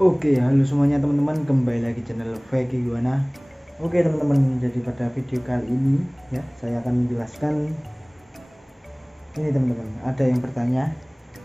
Oke, halo semuanya teman-teman, kembali lagi channel Vegi Iguana. Oke teman-teman, jadi pada video kali ini ya, saya akan menjelaskan ini teman-teman. Ada yang bertanya,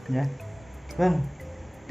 ya, bang,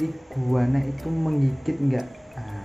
iguana itu menggigit enggak? Nah,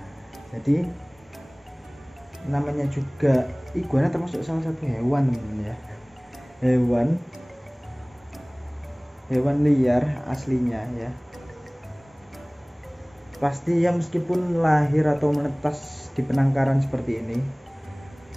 jadi namanya juga iguana termasuk salah satu hewan teman-teman ya, hewan hewan liar aslinya ya pasti ya meskipun lahir atau menetas di penangkaran seperti ini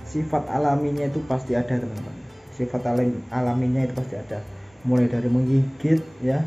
sifat alaminya itu pasti ada teman-teman. Sifat alam, alaminya itu pasti ada. Mulai dari menggigit ya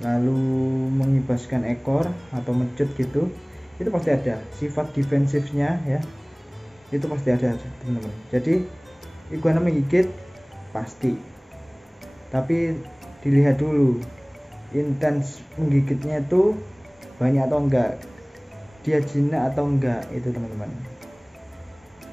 lalu mengibaskan ekor atau mencut gitu itu pasti ada. Sifat defensifnya ya itu pasti ada teman-teman. Jadi iguana menggigit pasti. Tapi dilihat dulu intens menggigitnya itu banyak atau enggak? Dia jinak atau enggak? Itu teman-teman.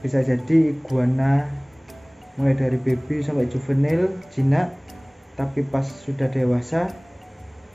Bisa jadi iguana mulai dari baby sampai juvenil jinak tapi pas sudah dewasa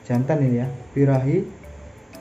jantan ini ya birahi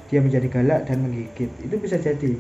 dia menjadi galak dan menggigit. Itu bisa jadi.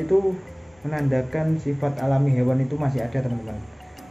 Itu menandakan sifat alami hewan itu masih ada teman-teman.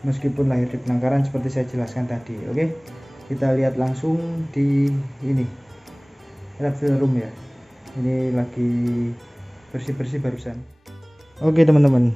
Meskipun lahir di penangkaran seperti saya jelaskan tadi oke? Kita lihat langsung di ini. Room ya ini lagi bersih-bersih barusan. Oke teman-teman.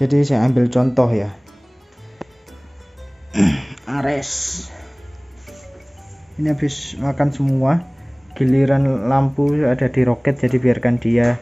Jadi saya ambil contoh ya. Ares. Ini habis makan semua. Giliran lampu ada di roket jadi biarkan dia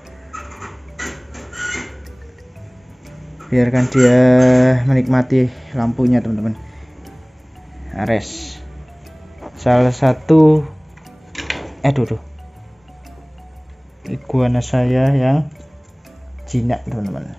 biarkan dia menikmati lampunya teman-teman. Ares. Salah satu eh dulu iguana saya yang jinak teman-teman.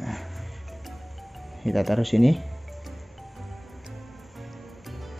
Nah, kita taruh sini.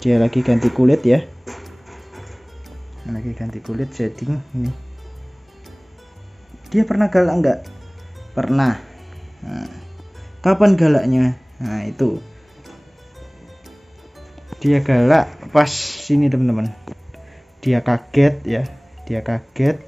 Dia lagi ganti kulit ya. Lagi ganti kulit setting ini. Dia pernah galak enggak pernah. Nah, kapan galaknya? Nah itu. Dia galak pas sini teman-teman dia kaget ya. Dia kaget.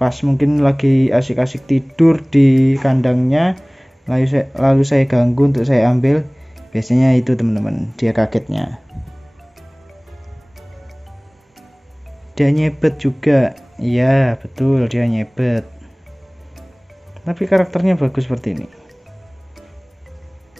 Pas mungkin lagi asik-asik tidur di kandangnya lalu saya, lalu saya ganggu untuk saya ambil. Biasanya itu teman-teman dia kagetnya. Dia nyebet juga. Iya betul dia nyebet. Tapi karakternya bagus seperti ini.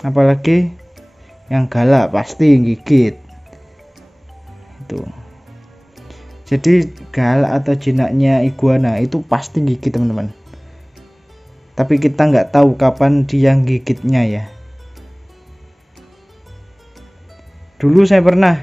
Apalagi yang galak pasti gigit. Itu jadi galak atau jinaknya iguana itu pasti gigit teman-teman. Tapi kita nggak tahu kapan dia gigitnya ya. Dulu saya pernah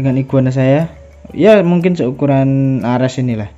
dengan iguana saya. Ya mungkin seukuran ares inilah.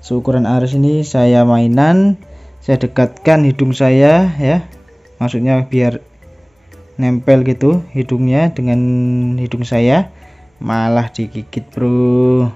Seukuran ares ini saya mainan saya dekatkan hidung saya ya. Maksudnya biar nempel gitu hidungnya dengan hidung saya malah digigit bro.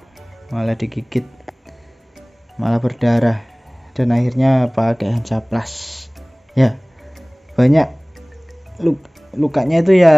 Malah digigit. Malah berdarah. Dan akhirnya pakai hancaplas ya banyak luk lukanya itu ya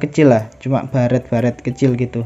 kecil lah. Cuma baret-baret kecil gitu.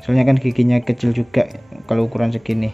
Soalnya kan giginya kecil juga kalau ukuran segini.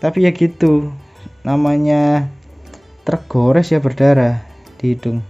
Tapi ya gitu. Namanya tergores ya berdarah di hidung.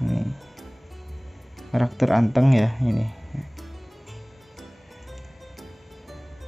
Ini karakter anteng ya ini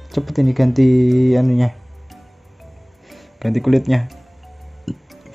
cepet ini ganti anunya. Ganti kulitnya.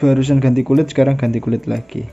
Barusan ganti kulit sekarang ganti kulit lagi.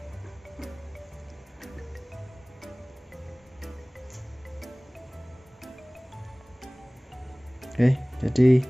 Oke jadi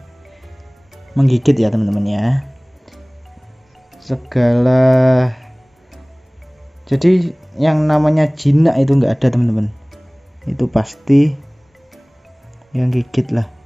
menggigit ya teman-teman ya. Segala jadi yang namanya jinak itu enggak ada teman-teman. Itu pasti yang gigit lah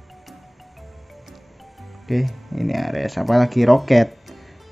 oke ini Ares apalagi roket.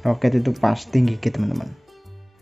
Roket itu pasti gigit teman-teman.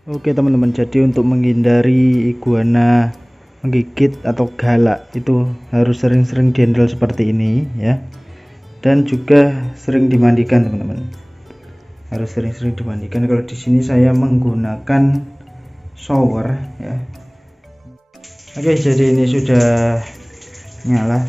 Oke teman-teman jadi untuk menghindari iguana menggigit atau galak itu harus sering-sering dihandle seperti ini ya. Dan juga sering dimandikan teman-teman. Harus sering-sering dimandikan. Kalau di sini saya menggunakan shower ya. Oke jadi ini sudah nyala.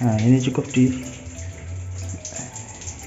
Nah ini cukup di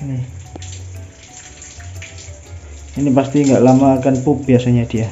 ini. Ini pasti nggak lama akan pup biasanya dia.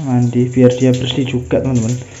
Mandi biar dia bersih juga teman-teman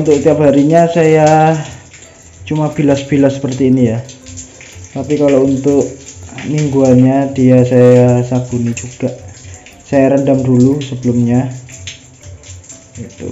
untuk tiap harinya saya cuma bilas-bilas seperti ini ya. Tapi kalau untuk mingguannya dia saya sabuni juga. Saya rendam dulu sebelumnya. Itu.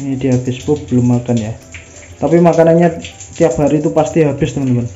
Ini dia habis pup belum makan ya. Tapi makanannya tiap hari itu pasti habis teman-teman.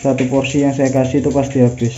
Satu porsi yang saya kasih itu pasti habis.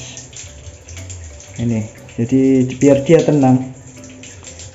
Ini jadi biar dia tenang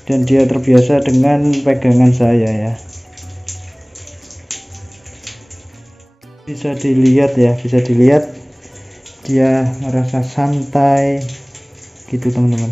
dan dia terbiasa dengan pegangan saya ya. Bisa dilihat ya bisa dilihat dia merasa santai gitu teman-teman.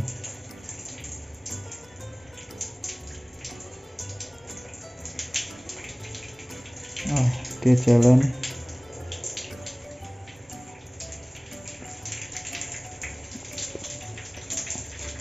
Oh dia jalan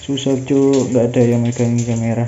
susah cu nggak ada yang megang kamera.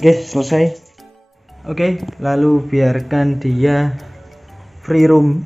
Oke selesai. Oke lalu biarkan dia free room.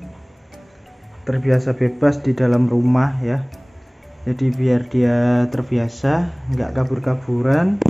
Terbiasa bebas di dalam rumah ya. Jadi biar dia terbiasa nggak kabur-kaburan.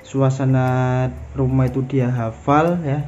Suasana rumah itu dia hafal ya.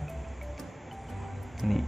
Ini.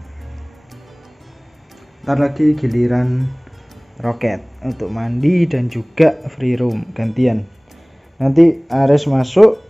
Ntar lagi giliran roket untuk mandi dan juga free room. Gantian. Nanti Ares masuk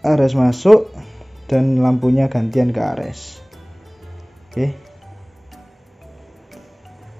Ares masuk dan lampunya gantian ke Ares. Oke.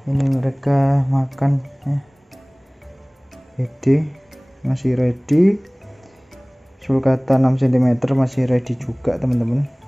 Ini mereka makan ya. Ready. Masih ready. Sulcata 6 cm masih ready juga teman-teman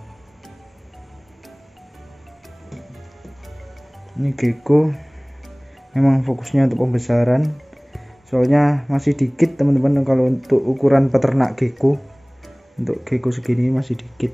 ini gecko. Memang fokusnya untuk pembesaran. Soalnya masih dikit teman-teman kalau untuk ukuran peternak gecko. Untuk gecko segini masih dikit.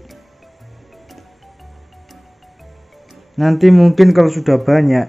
Nanti mungkin kalau sudah banyak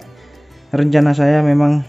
rencana saya memang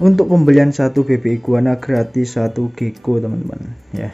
untuk pembelian satu BB iguana gratis satu gecko teman-teman ya.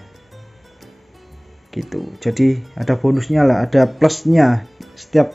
Gitu. Jadi ada bonusnya lah ada plusnya. Setiap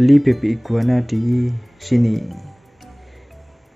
beli baby iguana di sini.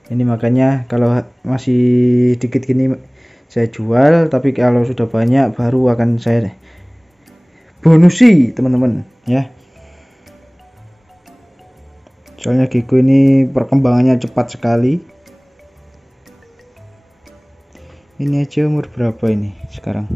Ini makanya kalau masih dikit gini saya jual tapi kalau sudah banyak baru akan saya bonusi teman-teman ya. Soalnya Gigo ini perkembangannya cepat sekali. Ini aja umur berapa ini sekarang?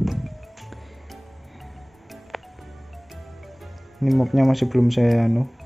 Ini mobnya masih belum saya anu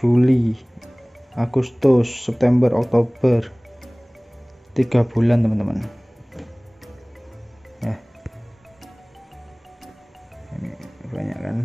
Juli Agustus September Oktober. Tiga bulan teman-teman. Ya. Ini banyak kan?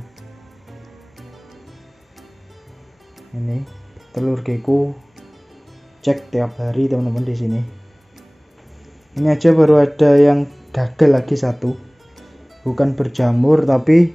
Ini telur gecko cek tiap hari teman-teman di sini. Ini aja baru ada yang gagal lagi satu. Bukan berjamur tapi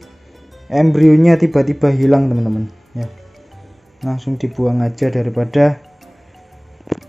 embrionya tiba-tiba hilang teman-teman. Ya langsung dibuang aja daripada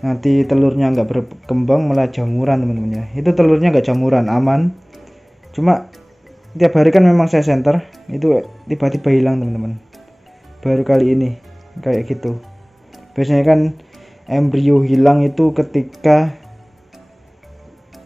nanti telurnya nggak berkembang malah jamuran teman-teman ya. Itu telurnya nggak jamuran aman. Cuma tiap hari kan memang saya center itu tiba-tiba hilang teman-teman. Baru kali ini kayak gitu. Biasanya kan embrio hilang itu ketika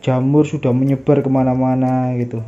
jamur sudah menyebar ke mana-mana gitu.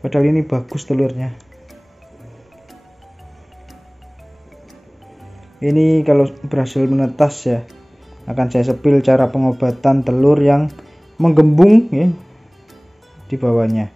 Padahal ini bagus telurnya ini kalau berhasil menetas ya akan saya sepil cara pengobatan telur yang menggembung ya di bawahnya.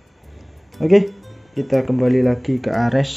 Oke kita kembali lagi ke Ares.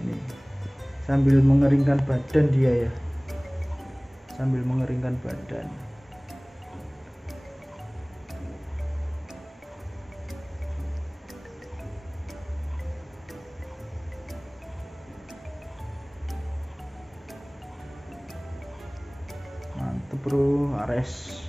Ini, sambil mengeringkan badan dia ya. Sambil mengeringkan badan bro Ares.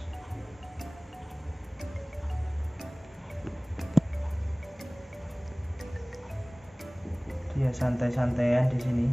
Dia santai-santaian di sini.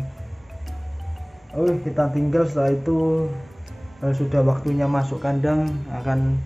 Oh kita tinggal setelah itu kalau sudah waktunya masuk kandang akan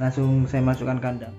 langsung saya masukkan kandang.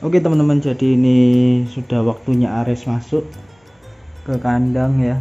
Oke teman-teman jadi ini sudah waktunya Ares masuk ke kandang ya.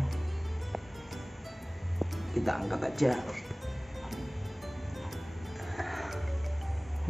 Kita angkat aja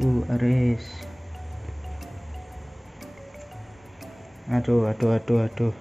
uh Ares aduh aduh aduh aduh.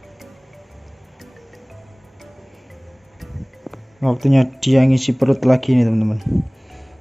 Waktunya dia ngisi perut lagi nih teman-teman.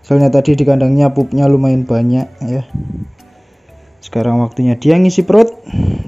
Soalnya tadi di kandangnya pupnya lumayan banyak ya. Sekarang waktunya dia ngisi perut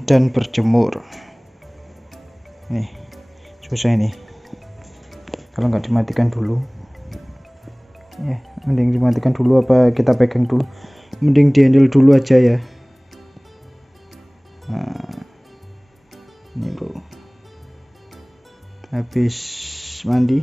dan berjemur. Nih susah ini. Kalau nggak dimatikan dulu. Ya mending dimatikan dulu apa kita pegang dulu mending dihandle dulu aja ya. Nah ini bro habis mandi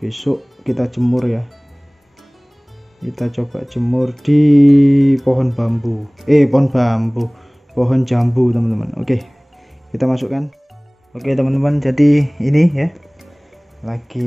besok kita jemur ya. Kita coba jemur di pohon bambu. Eh pohon bambu pohon jambu teman-teman. Oke kita masukkan. Oke teman-teman jadi ini ya. Lagi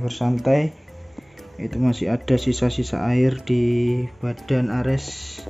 bersantai itu masih ada sisa-sisa air di badan Ares.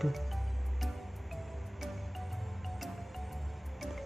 Tuh.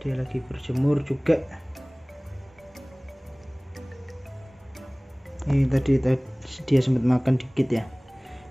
Dia lagi berjemur juga. Ini tadi, tadi dia sempat makan dikit ya.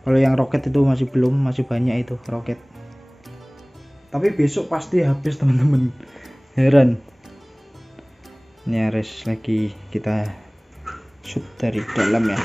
Kalau yang roket itu masih belum masih banyak itu roket. Tapi besok pasti habis teman-teman. Heran. Ini Ares lagi kita shoot dari dalam ya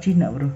Cina bro?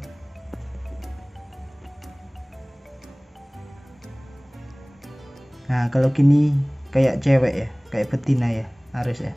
Nah kalau gini kayak cewek ya kayak betina ya Ares ya.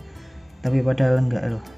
Tapi padahal enggak loh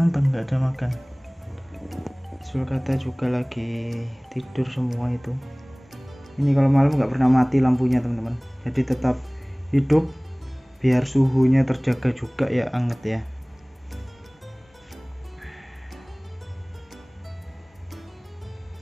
nonton nggak ada makan. Sulkata juga lagi tidur semua itu. Ini kalau malam nggak pernah mati lampunya teman-teman. Jadi tetap hidup biar suhunya terjaga juga ya anget ya.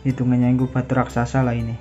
Hitungannya inkubator raksasa lah ini.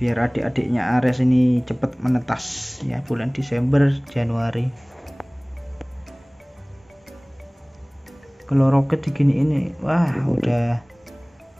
Biar adik-adiknya Ares ini cepat menetas. Ya bulan Desember Januari kalau roket gini ini wah udah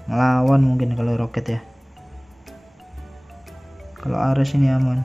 ngelawan mungkin kalau roket ya. Kalau Ares ini aman.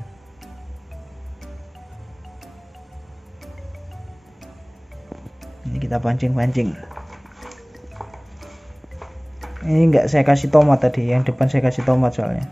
Ini kita pancing-pancing. Ini enggak saya kasih tomat tadi yang depan saya kasih tomat soalnya.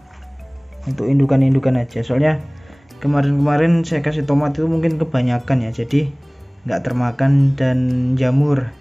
Untuk indukan-indukan aja. Soalnya kemarin-kemarin saya kasih tomat itu mungkin kebanyakan ya jadi nggak termakan dan jamur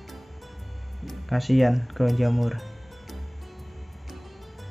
kasihan ke jamur.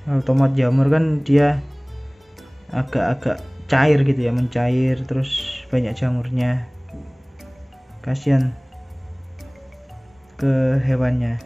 Kalau tomat jamur kan dia agak-agak cair gitu ya mencair terus banyak jamurnya. Kasihan ke hewannya.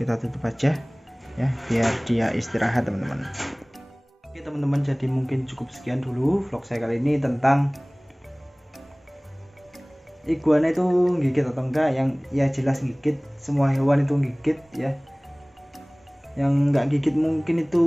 Kita tutup aja ya biar dia istirahat teman-teman teman-teman jadi mungkin cukup sekian dulu vlog saya kali ini tentang iguana itu gigit atau enggak yang ya jelas gigit semua hewan itu gigit ya. Yang nggak gigit mungkin itu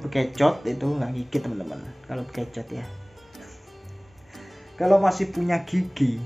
bekecot itu nggak gigit teman-teman kalau bekecot ya. Kalau masih punya gigi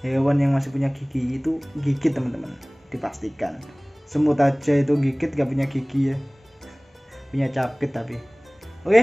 hewan yang masih punya gigi itu gigit teman-teman dipastikan. Semut aja itu gigit gak punya gigi ya. Punya capit tapi oke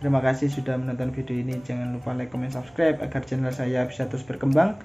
terima kasih sudah menonton video ini jangan lupa like comment subscribe agar channel saya bisa terus berkembang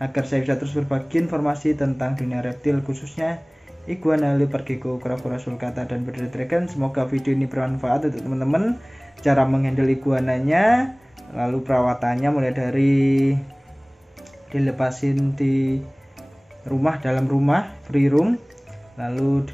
agar saya bisa terus berbagi informasi tentang dunia reptil khususnya iguana, leopard gecko, kura-kura sulcata dan bearded dragon. Semoga video ini bermanfaat untuk teman-teman. Cara menghandle iguananya, lalu perawatannya mulai dari dilepasin di rumah dalam rumah free room lalu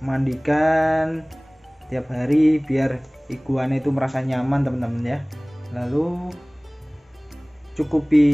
dimandikan tiap hari biar iguana itu merasa nyaman teman-teman ya. Lalu cukupi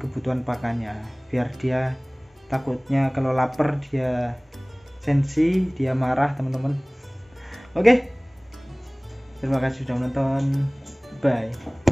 kebutuhan pakannya. Biar dia takutnya kalau lapar dia sensi dia marah teman-teman. Oke? Terima kasih sudah menonton. Bye